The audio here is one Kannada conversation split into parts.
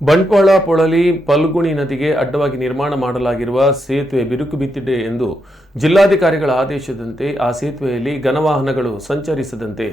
ಬಂಟ್ವಾಳ ಪೊಳಲಿ ಪಲ್ಗುಣಿ ನದಿಗೆ ಅಡ್ಡವಾಗಿ ನಿರ್ಮಾಣ ಮಾಡಲಾಗಿರುವ ಸೇತುವೆ ಬಿರುಕು ಬಿದ್ದಿದೆ ಎಂದು ಜಿಲ್ಲಾಧಿಕಾರಿಗಳ ಆದೇಶದಂತೆ ಆ ಸೇತುವೆಯಲ್ಲಿ ಘನವಾಹನಗಳು ಸಂಚರಿಸದಂತೆ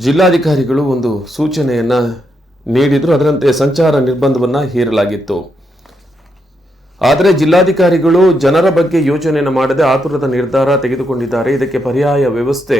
ಜಿಲ್ಲಾಧಿಕಾರಿಗಳು ಒಂದು ಸೂಚನೆಯನ್ನ ನೀಡಿದ್ರು. ಅದರಂತೆ ಸಂಚಾರ ನಿರ್ಬಂಧವನ್ನ ಹೇರಲಾಗಿತ್ತು. ಆದರೆ ಜಿಲ್ಲಾಧಿಕಾರಿಗಳು ಜನರ ಬಗ್ಗೆ ಯೋಚನೆಯನ್ನು ಮಾಡದೆ ಆತುರದ ನಿರ್ಧಾರ ತೆಗೆದುಕೊಂಡಿದ್ದಾರೆ. ಇದಕ್ಕೆ ಪರ್ಯಾಯ ವ್ಯವಸ್ಥೆ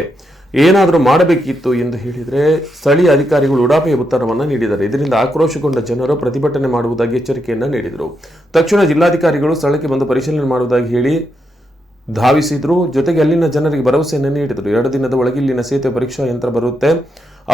ಏನಾದರೂ ಮಾಡಬೇಕಿತ್ತು ಎಂದು ಹೇಳಿದರೆ ಸ್ಥಳೀಯ ಅಧಿಕಾರಿಗಳು ಉಡಾಪೆಯ ಉತ್ತರವನ್ನು ನೀಡಿದ್ದಾರೆ. ಇದರಿಂದ ಆಕ್ರೋಶಗೊಂಡ ಜನರು ಪ್ರತಿಭಟನೆ ಮಾಡುವುದಾಗಿ ಎಚ್ಚರಿಕೆಯನ್ನು ನೀಡಿದರು. ತಕ್ಷಣ ಜಿಲ್ಲಾಧಿಕಾರಿಗಳು ಸ್ಥಳಕ್ಕೆ ಬಂದು ಪರಿಶೀಲನೆ ಮಾಡುವುದಾಗಿ ಹೇಳಿ ಧಾವಿಸಿದ್ರು. ಜೊತೆಗೆ ಅಲ್ಲಿನ ಜನರಿಗೆ ಭರವಸೆಯನ್ನು ನೀಡಿದರು. ಎರಡು ದಿನದ ಒಳಗೆ ಇಲ್ಲಿನ ಸೇತುವೆ ಪರೀಕ್ಷಾ ಯಂತ್ರ ಬರುತ್ತೆ.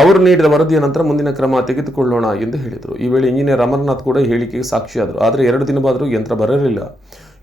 ಅವರು ನೀಡಿದ ವರದಿಯ ನಂತರ ಮುಂದಿನ ಕ್ರಮ ತೆಗೆದುಕೊಳ್ಳೋಣ ಎಂದು ಹೇಳಿದರು. ಈ ವೇಳೆ ಇಂಜಿನಿಯರ್ ಅಮರನಾಥ್ ಕೂಡ ಹೇಳಿಕೆಗೆ ಸಾಕ್ಷಿಯಾದರು. ಆದರೆ ಎರಡು ದಿನವಾದರೂ ಯಂತ್ರ ಬರಲಿಲ್ಲ.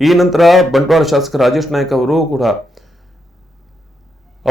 ಈ ನಂತರ ಬಂಟ್ವಾಳ ಶಾಸಕ ರಾಜೇಶ್ ನಾಯ್ಕ್ ಅವರು ಕೂಡ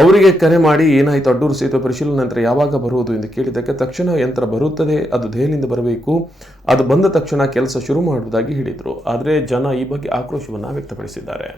ಅವರಿಗೆ ಕರೆ ಮಾಡಿ ಏನಾಯಿತು, ಅಡ್ಡೂರು ಸೇತುವೆ ಪರಿಶೀಲನೆ ನಂತರ ಯಾವಾಗ ಬರುವುದು ಎಂದು ಕೇಳಿದ್ದಕ್ಕೆ ತಕ್ಷಣ ಯಂತ್ರ ಬರುತ್ತದೆ, ಅದು ದೆಹಲಿಯಿಂದ ಬರಬೇಕು. ಅದು ಬಂದ ತಕ್ಷಣ ಕೆಲಸ ಶುರು ಮಾಡುವುದಾಗಿ ಹೇಳಿದರು. ಆದರೆ ಜನ ಈ ಬಗ್ಗೆ ಆಕ್ರೋಶವನ್ನು ವ್ಯಕ್ತಪಡಿಸಿದ್ದಾರೆ.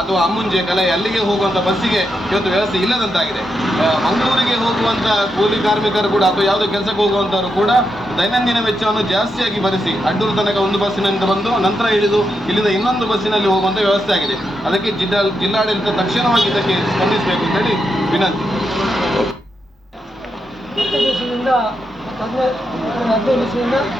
ಅಥವಾ ಅಮ್ಮುಂಜೆ ಕಲೆ, ಅಲ್ಲಿಗೆ ಹೋಗುವಂತ ಬಸ್ಸಿಗೆ ಇವತ್ತು ವ್ಯವಸ್ಥೆ ಇಲ್ಲದಂತಾಗಿದೆ. ಮಂಗಳೂರಿಗೆ ಹೋಗುವಂತ ಕೂಲಿ ಕಾರ್ಮಿಕರು ಕೂಡ ಅಥವಾ ಯಾವುದೇ ಕೆಲಸಕ್ಕೆ ಹೋಗುವಂತವರು ಕೂಡ ದೈನಂದಿನ ವೆಚ್ಚವನ್ನು ಜಾಸ್ತಿಯಾಗಿ ಭರಿಸಿ ಅಡ್ಡೂರು ತನಕ ಒಂದು ಬಸ್ಸಿನಿಂದ ಬಂದು ನಂತರ ಇಳಿದು ಇಲ್ಲಿಂದ ಇನ್ನೊಂದು ಬಸ್ಸಿನಲ್ಲಿ ಹೋಗುವಂತ ವ್ಯವಸ್ಥೆ ಆಗಿದೆ. ಅದಕ್ಕೆ ಜಿಲ್ಲಾ, ಜಿಲ್ಲಾಡಳಿತ ತಕ್ಷಣವಾಗಿ ಇದಕ್ಕೆ ಸ್ಪಂದಿಸಬೇಕು ಅಂತ ಹೇಳಿ ವಿನಂತಿ.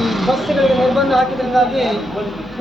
ಈ ಬಸ್ಸುಗಳಿಗೆ ನಿರ್ಬಂಧ ಹಾಕಿದ್ರಿಂದಾಗಿ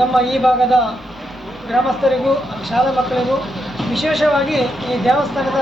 ನಮ್ಮ ಈ ಭಾಗದ ಗ್ರಾಮಸ್ಥರಿಗೂ, ಶಾಲಾ ಮಕ್ಕಳಿಗೂ ವಿಶೇಷವಾಗಿ ಈ ದೇವಸ್ಥಾನದ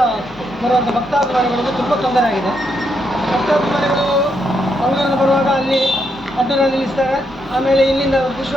ಬರುವಂಥ ಭಕ್ತಾಭಿಮಾನಿಗಳಿಗೂ ತುಂಬ ತೊಂದರೆ ಆಗಿದೆ. ಅಡ್ಡರಲ್ಲಿ ನಿಲ್ಲಿಸ್ತಾರೆ ಆಮೇಲೆ ಇಲ್ಲಿಂದ ಕೃಷಿ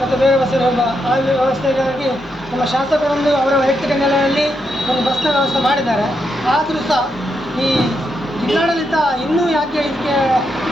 ಮತ್ತು ಬೇರೆ ಬಸ್ಸಿನ ಹೋಗುವ ಆ ವ್ಯವಸ್ಥೆಗಾಗಿ ನಮ್ಮ ಶಾಸಕರೊಂದು ಅವರ ವೈಯಕ್ತಿಕ ನೆಲೆಯಲ್ಲಿ ಒಂದು ಬಸ್ನ ವ್ಯವಸ್ಥೆ ಮಾಡಿದ್ದಾರೆ. ಆದರೂ ಸಹ ಈ ಜಿಲ್ಲಾಡಳಿತ ಇನ್ನೂ ಯಾಕೆ ಇದಕ್ಕೆ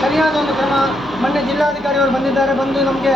ಸರಿಯಾದ ಒಂದು ಕ್ರಮ ಮೊನ್ನೆ ಜಿಲ್ಲಾಧಿಕಾರಿಯವರು ಬಂದಿದ್ದಾರೆ, ಬಂದು ನಮಗೆ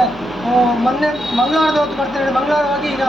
ಮೊನ್ನೆ ಮಂಗಳವಾರದ ಹೊತ್ತು ಬರ್ತಾರೆ ಮಂಗಳವಾರವಾಗಿ ಮಂಗಳವಾರ ಈಗ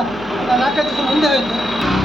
ನಾಲ್ಕೈದು ದಿವಸ ಮುಂದೆ ಹೋಯಿತು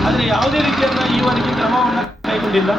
ಆದರೆ ಯಾವುದೇ ರೀತಿಯಾದ ಈವರೆಗೆ ಕ್ರಮವನ್ನು ಕೈಗೊಂಡಿಲ್ಲ.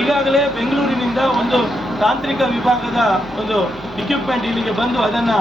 ಈಗಾಗಲೇ ಬೆಂಗಳೂರಿನಿಂದ ಒಂದು ತಾಂತ್ರಿಕ ವಿಭಾಗದ ಒಂದು ಇಕ್ವಿಪ್ಮೆಂಟ್ ಇಲ್ಲಿಗೆ ಬಂದು ಅದನ್ನು